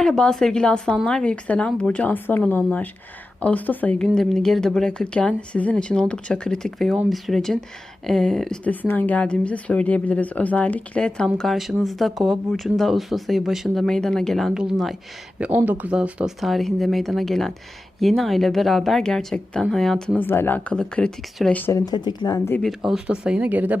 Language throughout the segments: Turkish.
Merhaba sevgili aslanlar ve yükselen burcu aslan olanlar. Ağustos ayı gündemini geride bırakırken sizin için oldukça kritik ve yoğun bir sürecin e, üstesinden geldiğimizi söyleyebiliriz. Özellikle tam karşınızda Kova burcunda Ağustos ayı başında meydana gelen dolunay ve 19 Ağustos tarihinde meydana gelen yeni ay ile beraber gerçekten hayatınızla alakalı kritik süreçlerin tetiklendiği bir Ağustos ayını geride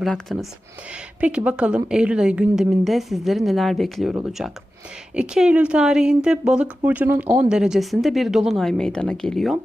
bıraktınız. Peki bakalım Eylül ayı gündeminde sizleri neler bekliyor olacak? 2 Eylül tarihinde Balık burcunun 10 derecesinde bir dolunay meydana geliyor.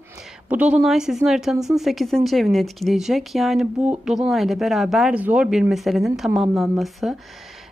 Bu dolunay sizin haritanızın 8. evini etkileyecek. Yani bu dolunay ile beraber zor bir meselenin tamamlanması,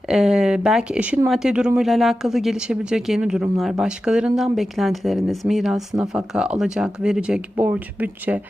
ee, belki eşin maddi durumuyla alakalı gelişebilecek yeni durumlar, başkalarından beklentileriniz, miras, nafaka, alacak, verecek, borç, bütçe,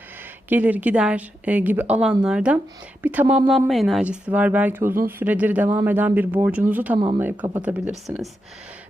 gelir, gider e, gibi alanlarda bir tamamlanma enerjisi var. Belki uzun süredir devam eden bir borcunuzu tamamlayıp kapatabilirsiniz.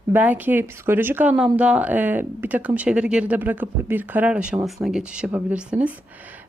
Belki psikolojik anlamda e, bir takım şeyleri geride bırakıp bir karar aşamasına geçiş yapabilirsiniz.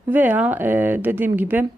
Veya e, dediğim gibi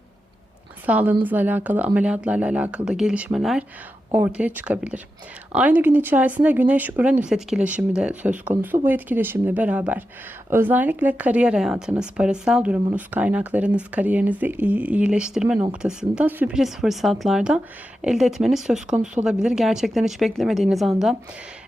sağlığınızla alakalı, ameliyatlarla alakalı da gelişmeler ortaya çıkabilir. Aynı gün içerisinde Güneş-Uranüs etkileşimi de söz konusu. Bu etkileşimle beraber özellikle kariyer hayatınız, parasal durumunuz, kaynaklarınız, kariyerinizi iyileştirme noktasında sürpriz fırsatlarda elde etmeniz söz konusu olabilir. Gerçekten hiç beklemediğiniz anda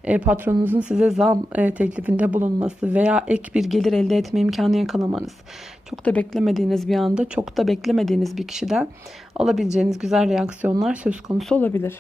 e, patronunuzun size zam e, teklifinde bulunması veya ek bir gelir elde etme imkanı yakalamanız. Çok da beklemediğiniz bir anda, çok da beklemediğiniz bir kişiden alabileceğiniz güzel reaksiyonlar söz konusu olabilir.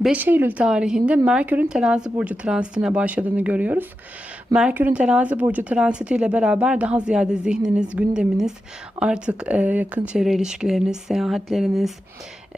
5 Eylül tarihinde Merkür'ün terazi burcu transitine başladığını görüyoruz. Merkür'ün terazi burcu transitiyle beraber daha ziyade zihniniz, gündeminiz, artık e, yakın çevre ilişkileriniz, seyahatleriniz,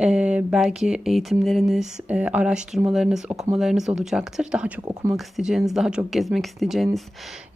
e, belki eğitimleriniz, e, araştırmalarınız, okumalarınız olacaktır. Daha çok okumak isteyeceğiniz, daha çok gezmek isteyeceğiniz,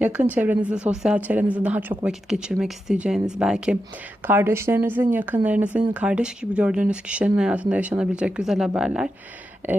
yakın çevrenizde, sosyal çevrenizde daha çok vakit geçirmek isteyeceğiniz, belki kardeşlerinizin, yakınlarınızın, kardeş gibi gördüğünüz kişilerin hayatında yaşanabilecek güzel haberler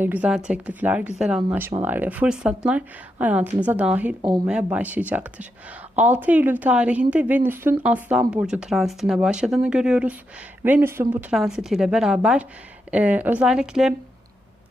güzel teklifler, güzel anlaşmalar ve fırsatlar hayatınıza dahil olmaya başlayacaktır. 6 Eylül tarihinde Venüs'ün Aslan Burcu transitine başladığını görüyoruz. Venüs'ün bu transitiyle beraber e, özellikle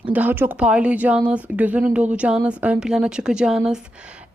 daha çok parlayacağınız, göz önünde olacağınız, ön plana çıkacağınız,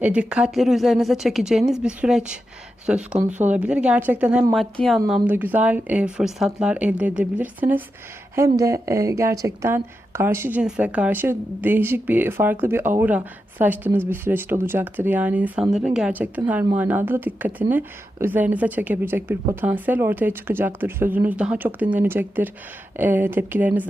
e, dikkatleri üzerinize çekeceğiniz bir süreç söz konusu olabilir. Gerçekten hem maddi anlamda güzel e, fırsatlar elde edebilirsiniz hem de e, gerçekten karşı cinse karşı değişik bir farklı bir aura saçtığınız bir süreçte olacaktır. Yani insanların gerçekten her manada dikkatini üzerinize çekebilecek bir potansiyel ortaya çıkacaktır. Sözünüz daha çok dinlenecektir. E, tepkileriniz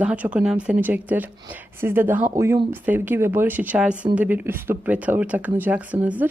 daha çok önemsenecektir. Sizde daha uyum, sevgi ve barış içerisinde bir üslup ve tavır takınacaksınızdır.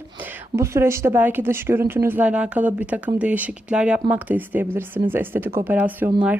Bu süreçte belki dış görüntünüzle alakalı bir takım değişiklikler yapmak da isteyebilirsiniz. Estetik operasyonlar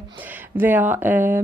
veya e,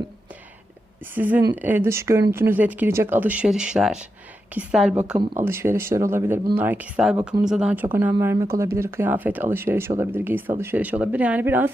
sizin e, dış görüntünüzü etkileyecek alışverişler, kişisel bakım alışverişler olabilir. Bunlar kişisel bakımınıza daha çok önem vermek olabilir. Kıyafet alışveriş olabilir, giysi alışveriş olabilir. Yani biraz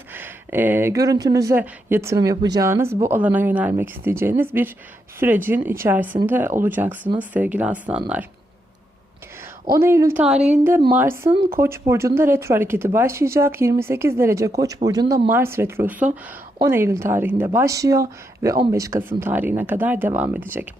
e, görüntünüze yatırım yapacağınız, bu alana yönelmek isteyeceğiniz bir sürecin içerisinde olacaksınız sevgili aslanlar. 10 Eylül tarihinde Mars'ın Koç burcunda retro hareketi başlayacak. 28 derece Koç burcunda Mars retrosu 10 Eylül tarihinde başlıyor ve 15 Kasım tarihine kadar devam edecek.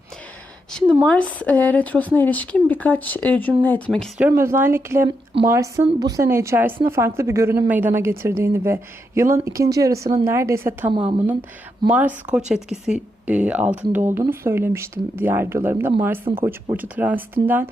Şimdi Mars e, retrosuna ilişkin birkaç e, cümle etmek istiyorum. Özellikle Mars'ın bu sene içerisinde farklı bir görünüm meydana getirdiğini ve yılın ikinci yarısının neredeyse tamamının Mars koç etkisi e, altında olduğunu söylemiştim diğer videolarımda. Mars'ın koç burcu transitinden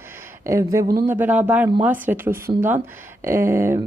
e, ve bununla beraber Mars retrosundan e,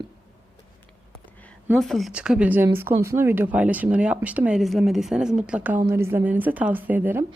nasıl çıkabileceğimiz konusunda video paylaşımları yapmıştım. Eğer izlemediyseniz mutlaka onları izlemenizi tavsiye ederim.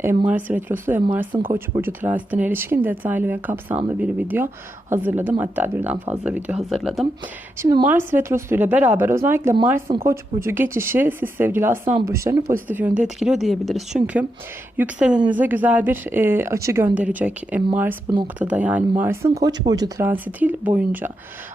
E, Mars Retrosu ve Mars'ın Koç burcu transitine ilişkin detaylı ve kapsamlı bir video hazırladım. Hatta birden fazla video hazırladım. Şimdi Mars Retrosu ile beraber özellikle Mars'ın Koç burcu geçişi siz sevgili Aslan burçlarını pozitif yönde etkiliyor diyebiliriz. Çünkü yükseleninize güzel bir e, açı gönderecek e, Mars bu noktada. Yani Mars'ın Koç burcu transiti boyunca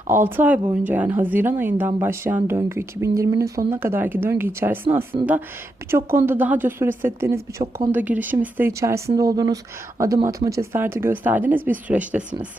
6 ay boyunca yani Haziran ayından başlayan döngü 2020'nin sonuna kadarki döngü içerisinde aslında birçok konuda daha cesur hissettiğiniz, birçok konuda girişim isteği içerisinde olduğunuz, adım atma cesareti gösterdiğiniz bir süreçtesiniz.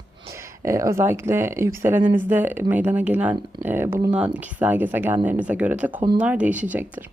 Ee, özellikle yükselenenizde meydana gelen e, bulunan kişisel gezegenlerinize göre de konular değişecektir.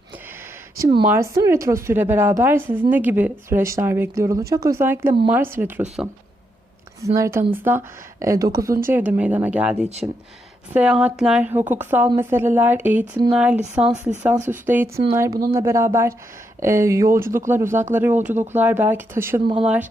Şimdi Mars'ın retrosu ile beraber sizin ne gibi süreçler bekliyor olacak? Özellikle Mars retrosu Sizin haritanızda 9. evde meydana geldiği için seyahatler, hukuksal meseleler, eğitimler, lisans, lisans üstü eğitimler, bununla beraber e, yolculuklar, uzaklara yolculuklar, belki taşınmalar,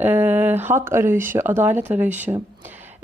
e, hak arayışı, adalet arayışı,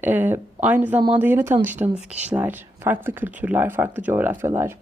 e, aynı zamanda yeni tanıştığınız kişiler, farklı kültürler, farklı coğrafyalar,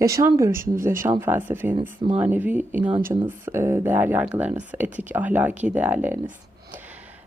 yaşam görüşünüz, yaşam felsefeniz, manevi inancınız, e, değer yargılarınız, etik, ahlaki değerleriniz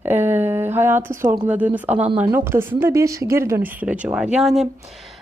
e, hayatı sorguladığınız alanlar noktasında bir geri dönüş süreci var. Yani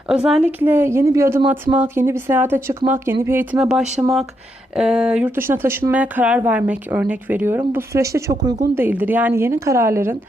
özellikle yeni bir adım atmak, yeni bir seyahate çıkmak, yeni bir eğitime başlamak, e, yurt dışına taşınmaya karar vermek örnek veriyorum. Bu süreçte çok uygun değildir. Yani yeni kararların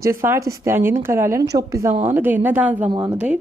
cesaret isteyen yeni kararların çok bir zamanı değil. Neden zamanı değil?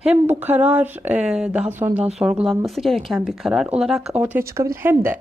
Hem bu karar e, daha sonradan sorgulanması gereken bir karar olarak ortaya çıkabilir hem de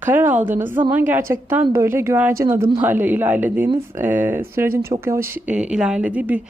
karar aldığınız zaman gerçekten böyle güvercin adımlarla ilerlediğiniz e, sürecin çok yavaş e, ilerlediği bir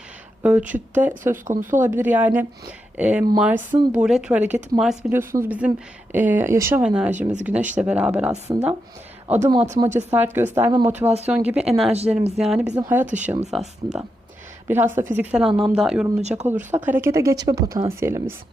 ölçütte söz konusu olabilir. Yani e, Mars'ın bu retro hareketi, Mars biliyorsunuz bizim e, yaşam enerjimiz Güneş'le beraber aslında. Adım atma, cesaret gösterme, motivasyon gibi enerjilerimiz yani bizim hayat ışığımız aslında. Bilhassa fiziksel anlamda yorumlayacak olursak harekete geçme potansiyelimiz.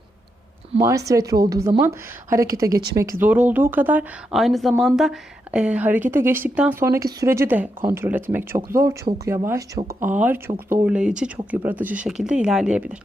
Mars retro olduğu zaman harekete geçmek zor olduğu kadar aynı zamanda e, harekete geçtikten sonraki süreci de kontrol etmek çok zor, çok yavaş, çok ağır, çok zorlayıcı, çok yıpratıcı şekilde ilerleyebilir.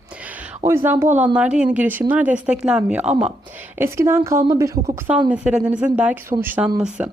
O yüzden bu alanlarda yeni girişimler desteklenmiyor ama eskiden kalma bir hukuksal meselelerinizin belki sonuçlanması,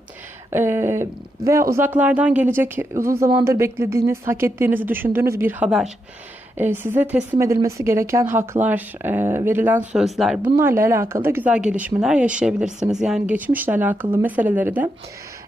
ee, veya uzaklardan gelecek uzun zamandır beklediğiniz, hak ettiğinizi düşündüğünüz bir haber e, size teslim edilmesi gereken haklar, e, verilen sözler bunlarla alakalı da güzel gelişmeler yaşayabilirsiniz. Yani geçmişle alakalı meseleleri de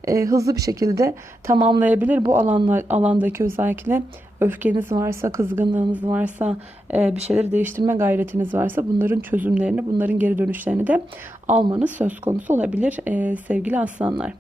e, hızlı bir şekilde tamamlayabilir. Bu alanlar, alandaki özellikle öfkeniz varsa, kızgınlığınız varsa, bir şeyleri değiştirme gayretiniz varsa bunların çözümlerini, bunların geri dönüşlerini de almanız söz konusu olabilir sevgili aslanlar.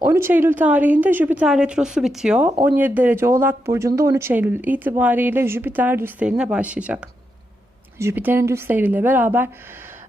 13 Eylül tarihinde Jüpiter retrosu bitiyor. 17 derece Oğlak Burcu'nda 13 Eylül itibariyle Jüpiter düz seyrine başlayacak. Jüpiter'in düz seyriyle beraber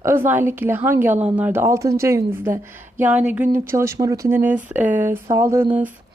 özellikle hangi alanlarda 6. evinizde yani günlük çalışma rutininiz, e, sağlığınız, e,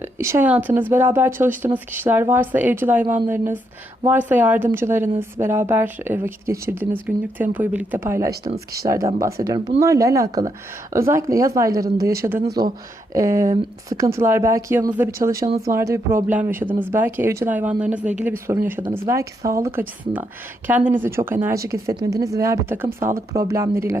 iş hayatınız, beraber çalıştığınız kişiler, varsa evcil hayvanlarınız, varsa yardımcılarınız, beraber e, vakit geçirdiğiniz, günlük tempoyu birlikte paylaştığınız kişilerden bahsediyorum. Bunlarla alakalı özellikle yaz aylarında yaşadığınız o e, sıkıntılar, belki yanınızda bir çalışanınız vardı bir problem yaşadınız, belki evcil hayvanlarınızla ilgili bir sorun yaşadınız, belki sağlık açısından kendinizi çok enerjik hissetmediniz veya bir takım sağlık problemleriyle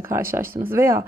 karşılaştınız veya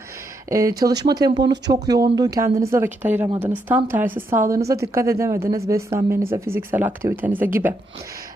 e, çalışma temponuz çok yoğundu, kendinize vakit ayıramadınız. Tam tersi sağlığınıza dikkat edemediniz, beslenmenize, fiziksel aktivitenize gibi.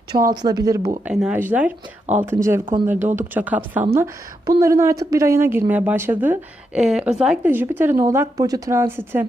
Çoğaltılabilir bu enerjiler. 6. ev konuları da oldukça kapsamlı. Bunların artık bir ayına girmeye başladığı, e, özellikle Jüpiter'in Oğlak Burcu transiti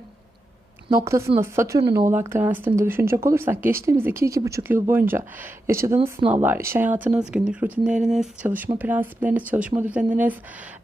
noktasında Satürn'ün oğlak transitini de düşünecek olursak geçtiğimiz 2-2,5 yıl boyunca yaşadığınız sınavlar, iş hayatınız, günlük rutinleriniz, çalışma prensipleriniz, çalışma düzeniniz,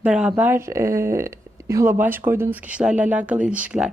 beraber e, yola baş koyduğunuz kişilerle alakalı ilişkiler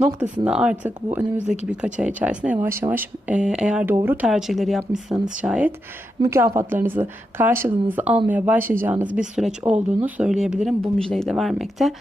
noktasında artık bu önümüzdeki birkaç ay içerisinde yavaş yavaş e, eğer doğru tercihleri yapmışsanız şayet mükafatlarınızı karşılığınızı almaya başlayacağınız bir süreç olduğunu söyleyebilirim. Bu müjdeyi de vermekte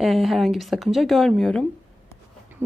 e, herhangi bir sakınca görmüyorum.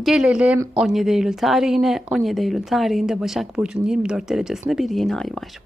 Gelelim 17 Eylül tarihine. 17 Eylül tarihinde Başak Burcu'nun 24 derecesinde bir yeni ay var.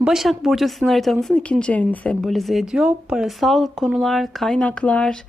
Başak Burcu sizin haritanızın ikinci evini sembolize ediyor. Parasal konular, kaynaklar,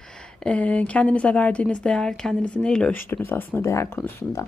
kendinize verdiğiniz değer, kendinizi neyle ölçtüğünüz aslında değer konusunda.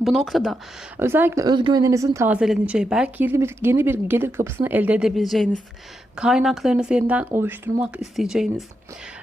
Bu noktada özellikle özgüveninizin tazeleneceği, belki yeni bir, yeni bir gelir kapısını elde edebileceğiniz, kaynaklarınızı yeniden oluşturmak isteyeceğiniz,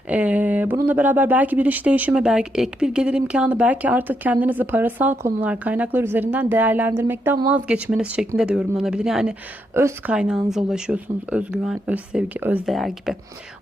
ee, bununla beraber belki bir iş değişimi, belki ek bir gelir imkanı, belki artık kendinizi parasal konular, kaynaklar üzerinden değerlendirmekten vazgeçmeniz şeklinde de yorumlanabilir. Yani öz kaynağınıza ulaşıyorsunuz. Özgüven, öz sevgi, öz değer gibi.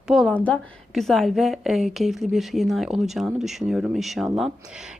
Bu alanda güzel ve e, keyifli bir yeni ay olacağını düşünüyorum inşallah.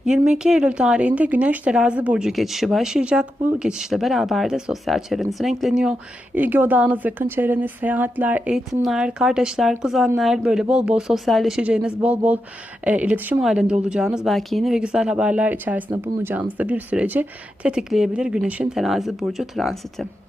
22 Eylül tarihinde Güneş Terazi Burcu geçişi başlayacak. Bu geçişle beraber de sosyal çevreniz renkleniyor. İlgi odağınız, yakın çevreniz, seyahatler, eğitimler, kardeşler, kuzenler böyle bol bol sosyalleşeceğiniz, bol bol e, iletişim halinde olacağınız, belki yeni ve güzel haberler içerisinde bulunacağınız da bir süreci tetikleyebilir Güneş'in Terazi Burcu transiti.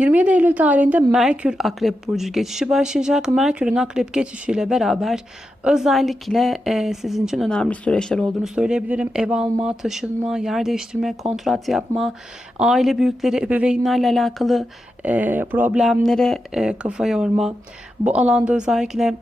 27 Eylül tarihinde Merkür Akrep Burcu geçişi başlayacak. Merkür'ün Akrep geçişiyle beraber özellikle e, sizin için önemli süreçler olduğunu söyleyebilirim. Ev alma, taşınma, yer değiştirme, kontrat yapma, aile büyükleri, ebeveynlerle alakalı e, problemlere e, kafa yorma. Bu alanda özellikle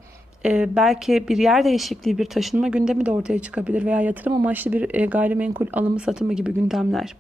e, belki bir yer değişikliği, bir taşınma gündemi de ortaya çıkabilir veya yatırım amaçlı bir e, gayrimenkul alımı satımı gibi gündemler.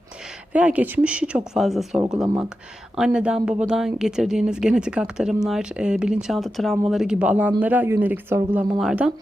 Veya geçmişi çok fazla sorgulamak, anneden babadan getirdiğiniz genetik aktarımlar, e, bilinçaltı travmaları gibi alanlara yönelik sorgulamalardan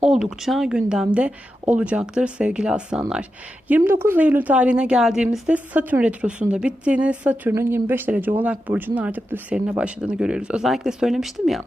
oldukça gündemde olacaktır sevgili aslanlar. 29 Eylül tarihine geldiğimizde Satürn retrosunda bittiğini, Satürn'ün 25 derece Oğlak Burcu'nun artık düz başladığını görüyoruz. Özellikle söylemiştim ya,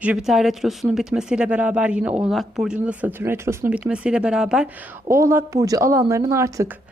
Jüpiter retrosunun bitmesiyle beraber yine Oğlak Burcu'nda Satürn retrosunun bitmesiyle beraber Oğlak Burcu alanlarının artık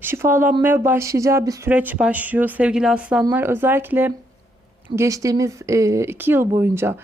şifalanmaya başlayacağı bir süreç başlıyor sevgili aslanlar. Özellikle geçtiğimiz 2 yıl boyunca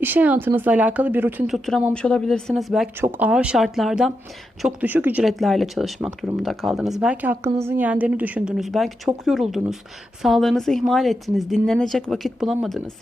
İş hayatınızla alakalı bir rutin tutturamamış olabilirsiniz. Belki çok ağır şartlarda çok düşük ücretlerle çalışmak durumunda kaldınız. Belki hakkınızın yendiğini düşündünüz. Belki çok yoruldunuz. Sağlığınızı ihmal ettiniz. Dinlenecek vakit bulamadınız.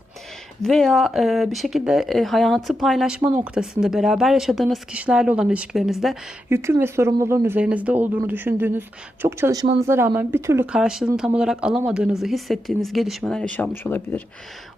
Veya e, bir şekilde e, hayatı paylaşma noktasında beraber yaşadığınız kişilerle olan ilişkilerinizde yükün ve sorumluluğun üzerinizde olduğunu düşündüğünüz, çok çalışmanıza rağmen bir türlü karşılığını tam olarak alamadığınızı hissettiğiniz gelişmeler yaşanmış olabilir.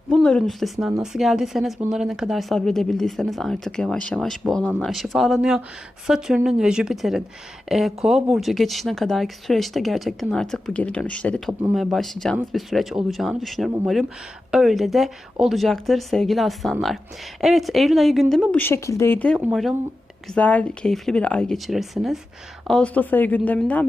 Bunların üstesinden nasıl geldiyseniz, bunlara ne kadar sabredebildiyseniz artık yavaş yavaş bu alanlar şifalanıyor. Satürn'ün ve Jüpiter'in e, Kova burcu geçişine kadarki süreçte gerçekten artık bu geri dönüşleri toplamaya başlayacağınız bir süreç olacağını düşünüyorum. Umarım öyle de olacaktır sevgili aslanlar. Evet Eylül ayı gündemi bu şekildeydi. Umarım güzel, keyifli bir ay geçirirsiniz. Ağustos ayı gündeminden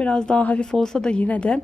biraz daha hafif olsa da yine de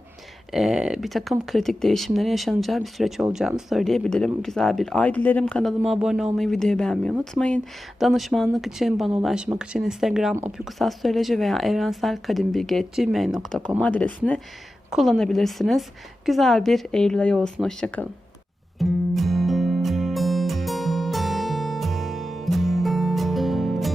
e, bir takım kritik değişimlerin yaşanacağı bir süreç olacağını söyleyebilirim. Güzel bir ay dilerim. Kanalıma abone olmayı, videoyu beğenmeyi unutmayın. Danışmanlık için, bana ulaşmak için Instagram opikusastroloji veya evrenselkadimbilgi.gmail.com adresini kullanabilirsiniz. Güzel bir Eylül ayı olsun. Hoşçakalın.